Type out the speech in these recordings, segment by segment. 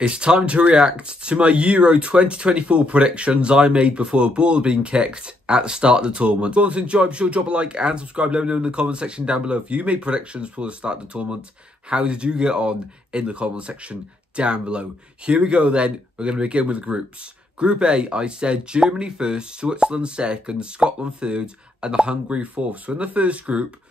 It's time to react to my Euro 2024 predictions I made before a ball being kicked at the start of the tournament. If you want to enjoy, be sure to drop a like and subscribe. Let me know in the comment section down below if you made predictions before the start of the tournament. How did you get on in the comment section down below? Here we go then. We're going to begin with the groups. Group A, I said Germany first, Switzerland second, Scotland third, and the Hungary fourth. So in the first group,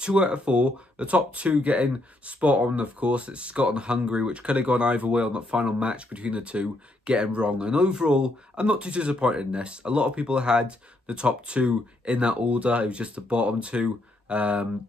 two out of four. The top two getting spot on, of course. It's Scotland Hungary, which could have gone either way on that final match between the two, getting wrong. And overall, I'm not too disappointed in this. A lot of people had the top two in that order. It was just the bottom two. Um,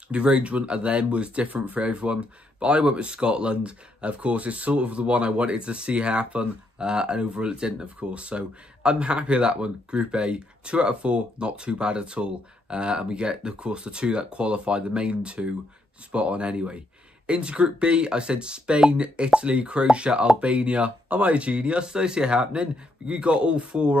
the arrangement of them was different for everyone. But I went with Scotland. Of course, it's sort of the one I wanted to see happen. Uh, and overall it didn't, of course. So I'm happy with that one. Group A, two out of four, not too bad at all. Uh, and we get, of course, the two that qualify, the main two, spot on anyway. Into Group B, I said Spain, Italy, Croatia, Albania. Am I a genius? I see it happening. You got all four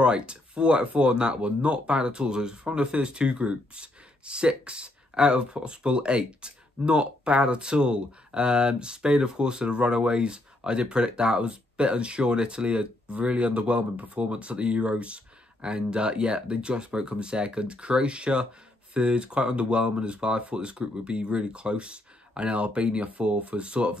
right. Four out of four on that one. Not bad at all. So from the first two groups, six out of possible eight. Not bad at all. Um, Spain, of course, are the runaways. I did predict that. I was a bit unsure in Italy. A really underwhelming performance at the Euros. And uh, yeah, they just broke come second. Croatia, third, quite underwhelming as well. I thought this group would be really close. And Albania fourth was sort of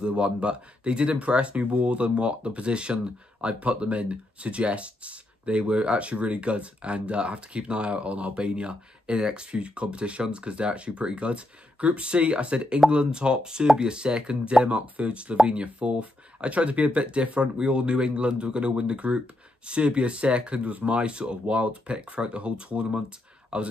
the one. But they did impress me more than what the position I put them in suggests they were actually really good and uh, I have to keep an eye out on Albania in the next few competitions because they're actually pretty good. Group C, I said England top, Serbia second, Denmark third, Slovenia fourth. I tried to be a bit different. We all knew England were going to win the group. Serbia second was my sort of wild pick throughout the whole tournament. I was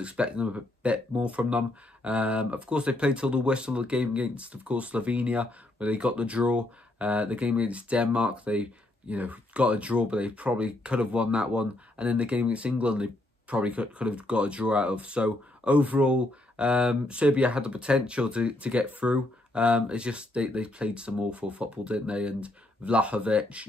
expecting a bit more from them. Um, of course, they played till the whistle the game against, of course, Slovenia, where they got the draw. Uh, the game against Denmark, they you know, got a draw, but they probably could have won that one. And then the game against England, they probably could, could have got a draw out of. So overall, um, Serbia had the potential to, to get through. Um, it's just they, they played some awful football, didn't they? And Vlahovic,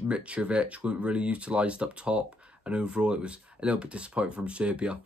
Mitrovic weren't really utilised up top. And overall, it was a little bit disappointing from Serbia.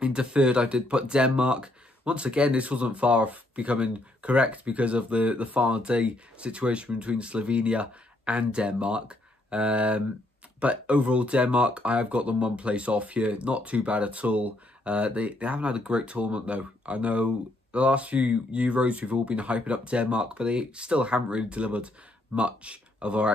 Into third, I did put Denmark. Once again, this wasn't far off becoming correct because of the, the final day situation between Slovenia and Denmark. Um, but overall, Denmark, I have got them one place off here. Not too bad at all. Uh, they, they haven't had a great tournament, though. I know the last few Euros, we've all been hyping up Denmark, but they still haven't really delivered much of our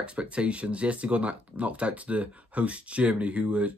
expectations. Yes, they got knocked out to the host Germany, who were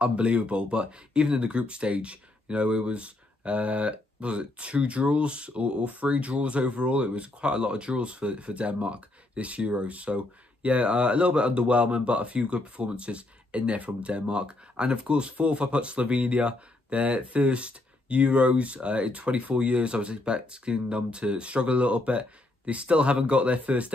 unbelievable. But even in the group stage, you know, it was... Uh, was it two draws or, or three draws overall? It was quite a lot of draws for, for Denmark this Euro. So yeah, uh, a little bit underwhelming, but a few good performances in there from Denmark. And of course, fourth, I put Slovenia. Their first Euros uh, in 24 years. I was expecting them to struggle a little bit. They still haven't got their first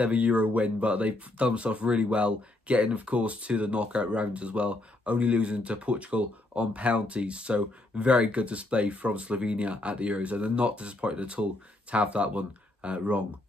ever Euro win, but they've done themselves really well, getting, of course, to the knockout rounds as well, only losing to Portugal on penalties. So, very good display from Slovenia at the Euros, and they're not disappointed at all to have that one uh, wrong.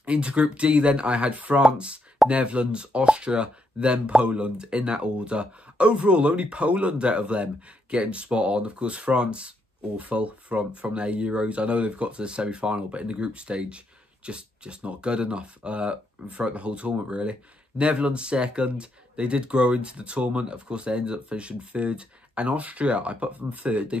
Into Group D, then, I had France Netherlands, Austria, then Poland in that order. Overall, only Poland out of them getting spot on. Of course, France, awful from, from their Euros. I know they've got to the semi-final, but in the group stage, just just not good enough uh, throughout the whole tournament, really. Netherlands second. They did grow into the tournament. Of course, they ended up finishing third. And Austria, I put them third. They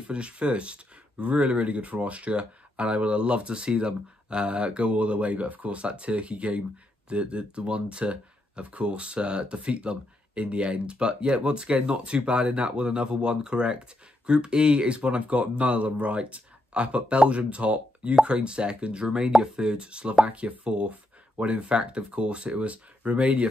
finished first. Really, really good for Austria. And I would have loved to see them uh, go all the way. But of course, that Turkey game the, the, the one to, of course, uh, defeat them in the end. But yeah, once again, not too bad in that one. Another one correct. Group E is one I've got none of them right. I put Belgium top, Ukraine second, Romania third, Slovakia fourth. When in fact, of course, it was Romania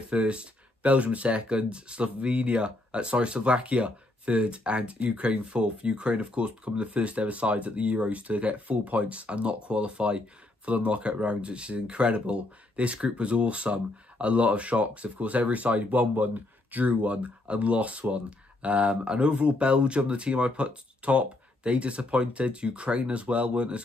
first, Belgium second, Slovenia, uh, sorry, Slovakia third, and Ukraine fourth. Ukraine, of course, becoming the first ever side at the Euros to get four points and not qualify for the knockout rounds, which is incredible. This group was awesome. A lot of shocks. Of course, every side won one, drew one, and lost one. Um, and overall, Belgium, the team I put top, they disappointed. Ukraine as well weren't as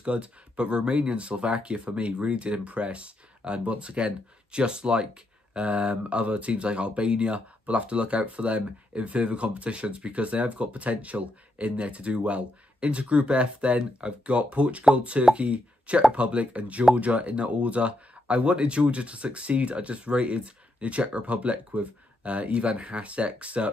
good. But Romania and Slovakia, for me, really did impress. And once again, just like um, other teams like Albania, we'll have to look out for them in further competitions because they have got potential in there to do well. Into Group F then, I've got Portugal, Turkey, Czech Republic and Georgia in that order. I wanted Georgia to succeed. I just rated the Czech Republic with uh, Ivan Hasek's uh,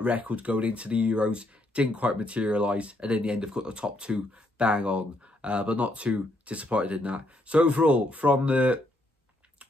record going into the Euros. Didn't quite materialise, and in the end, they've got the top two bang on, uh, but not too disappointed in that. So overall, from the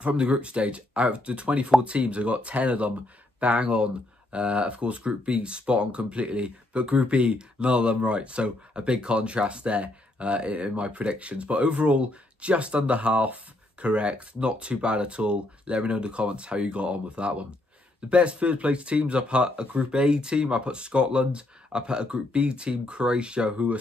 from the group stage, out of the 24 teams, I got 10 of them bang on. Uh, of course, Group B spot on completely, but Group E, none of them right. So a big contrast there uh, in, in, my predictions. But overall, just under half correct. Not too bad at all. Let me know in the comments how you got on with that one. The best third place teams, I put a Group A team, I put Scotland, I put a Group B team, Croatia, who were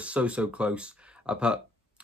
so, so close. I put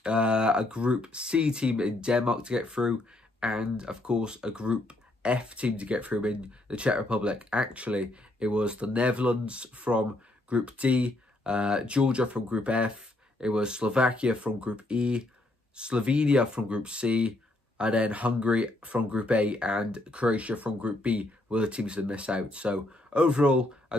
uh, a Group C team in Denmark to get through, and of course a Group F team to get through in the Czech Republic. Actually, it was the Netherlands from Group D, uh, Georgia from Group F, it was Slovakia from Group E, Slovenia from Group C, and then Hungary from Group A and Croatia from Group B were the teams that miss out. So overall, I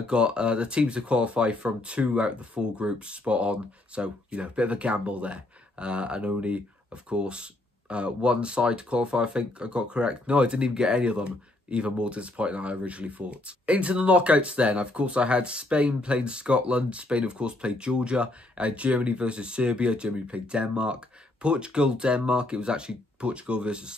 got uh, the teams to qualify from two out of the four groups spot on. So, you know, a bit of a gamble there. Uh, and only, of course, uh, one side to qualify, I think I got correct. No, I didn't even get any of them. Even more disappointing than I originally thought. Into the knockouts then. Of course, I had Spain playing Scotland. Spain, of course, played Georgia. Uh, Germany versus Serbia. Germany played Denmark. Portugal, Denmark. It was actually Portugal versus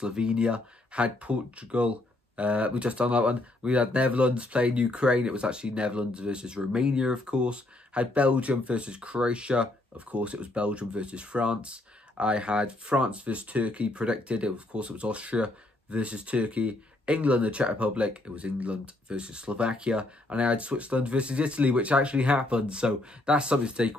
Slovenia. Had Portugal uh, we just done that one. We had Netherlands playing Ukraine. It was actually Netherlands versus Romania, of course. Had Belgium versus Croatia. Of course, it was Belgium versus France. I had France versus Turkey predicted. It of course, it was Austria versus Turkey. England and the Czech Republic, it was England versus Slovakia. And I had Switzerland versus Italy, which actually happened. So that's something to take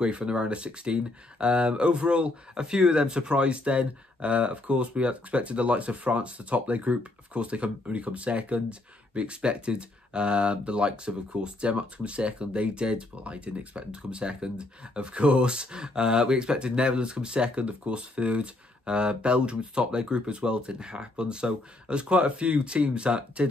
away from the round of 16. Um, overall, a few of them surprised then. Uh, of course, we had expected the likes of France to top their group. Of course, they come, only come second. We expected um, the likes of, of course, Denmark to come second. They did. Well, I didn't expect them to come second, of course. Uh, we expected Netherlands to come second, of course, third. Uh, Belgium to top their group as well didn't happen. So there's quite a few teams that did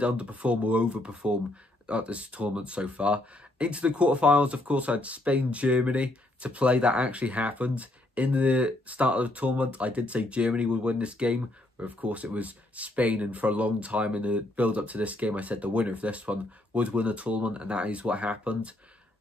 underperform or overperform at this tournament so far. Into the quarterfinals, of course, I had Spain, Germany to play. That actually happened. In the start of the tournament, I did say Germany would win this game. But of course, it was Spain, and for a long time in the build up to this game, I said the winner of this one would win the tournament, and that is what happened.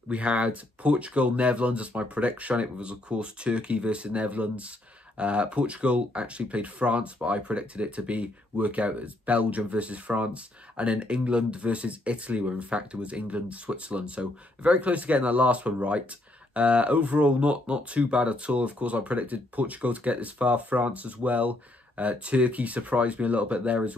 We had Portugal, Netherlands as my prediction. It was, of course, Turkey versus Netherlands. Uh, Portugal actually played France, but I predicted it to be work out as Belgium versus France, and then England versus Italy, where in fact it was England Switzerland. So very close to getting that last one right. Uh, overall, not not too bad at all. Of course, I predicted Portugal to get this far, France as well. Uh, Turkey surprised me a little bit there as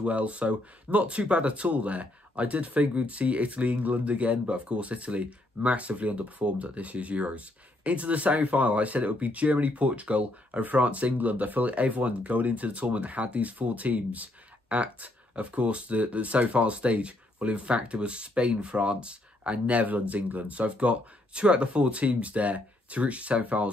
well, so not too bad at all there. I did think we'd see Italy, England again, but of course Italy massively underperformed at this year's Euros. Into the semi-final, I said it would be Germany, Portugal and France, England. I feel like everyone going into the tournament had these four teams at, of course, the, the semi-final stage. Well, in fact, it was Spain, France and Netherlands, England. So I've got two out of the four teams there to reach the semi-final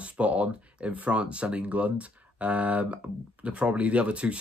spot on in France and England. Um, the probably the other two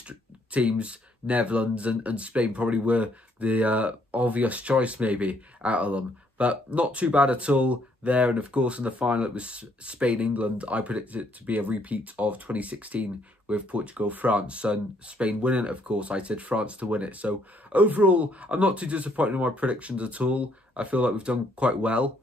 teams, Netherlands and, and Spain, probably were the uh, obvious choice maybe out of them. But not too bad at all there. And of course, in the final, it was Spain England. I predicted it to be a repeat of 2016 with Portugal France and Spain winning. Of course, I said France to win it. So overall, I'm not too disappointed in my predictions at all. I feel like we've done quite well.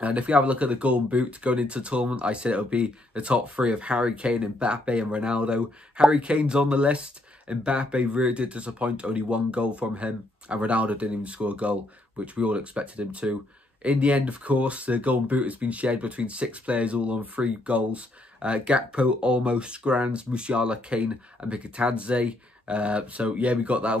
And if you have a look at the Golden Boot going into tournament, I said it would be the top three of Harry Kane, and Mbappe and Ronaldo. Harry Kane's on the list. Mbappe really did disappoint, only one goal from him. And Ronaldo didn't even score a goal, which we all expected him to. In the end, of course, the Golden Boot has been shared between six players, all on three goals. Uh, Gakpo, Olmo, Schranz, Musiala, Kane and Mikautadze. Uh, so, yeah, we got that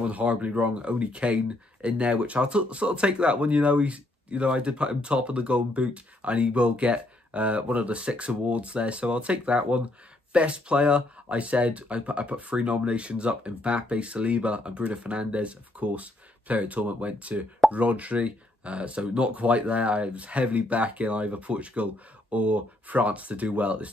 one horribly wrong. Only Kane in there, which I'll sort of take that one, you know, he's you know, I did put him top of the Golden Boot, and he will get uh, one of the six awards there. So I'll take that one. Best player, I said I put, I put three nominations up: Mbappe, Saliba, and Bruno Fernandes. Of course, player of the tournament went to Rodri. Uh, so not quite there. I was heavily backing either Portugal or France to do well at this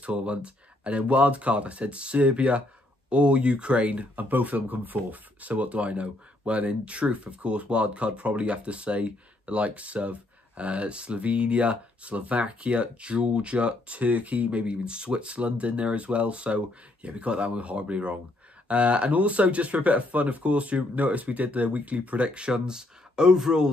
tournament. And then wild card, I said Serbia or Ukraine, and both of them come fourth. So what do I know? Well, in truth, of course, wild card probably have to say the likes of uh, Slovenia, Slovakia, Georgia, Turkey, maybe even Switzerland in there as well. So, yeah, we got that one horribly wrong. Uh, and also, just for a bit of fun, of course, you notice we did the weekly predictions Overall,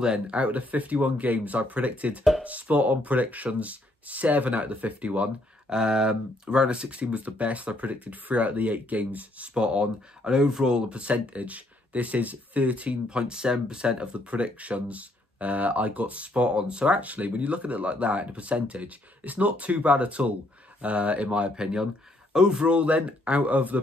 then, out of the 51 games, I predicted spot on predictions, 7 out of the 51. Um, round of 16 was the best. I predicted 3 out of the 8 games spot on. And overall, the percentage, this is 13.7% of the predictions uh, I got spot on. So actually, when you look at it like that, the percentage, it's not too bad at all, uh, in my opinion. Overall, then, out of the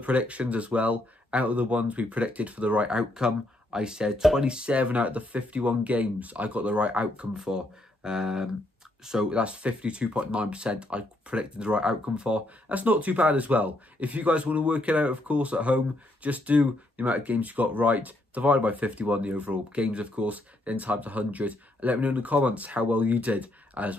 predictions as well, out of the ones we predicted for the right outcome, I said 27 out of the 51 games I got the right outcome for. Um, so that's 52.9% I predicted the right outcome for. That's not too bad as well. If you guys want to work it out, of course, at home, just do the amount of games you got right, divided by 51, the overall games, of course, then times 100. Let me know in the comments how well you did as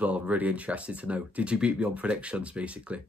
well. I'm really interested to know. Did you beat me on predictions, basically?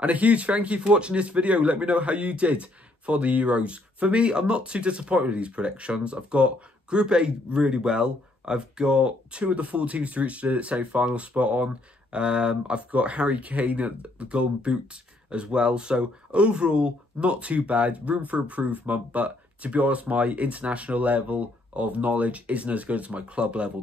And a huge thank you for watching this video. Let me know how you did for the Euros. For me, I'm not too disappointed with these predictions. I've got Group A really well. I've got two of the four teams to reach the semi-final spot on. Um, I've got Harry Kane at the Golden Boot as well. So overall, not too bad. Room for improvement. But to be honest, my international level of knowledge isn't as good as my club level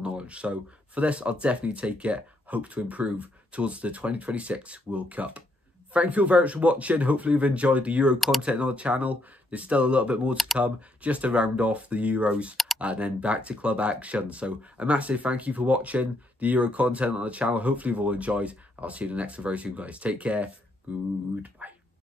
knowledge. So for this, I'll definitely take it. Hope to improve towards the 2026 World Cup. Thank you very much for watching. Hopefully you've enjoyed the Euro content on the channel. There's still a little bit more to come just to round off the Euros and then back to club action. So a massive thank you for watching the Euro content on the channel. Hopefully you've all enjoyed. I'll see you in the next one very soon, guys. Take care. Goodbye.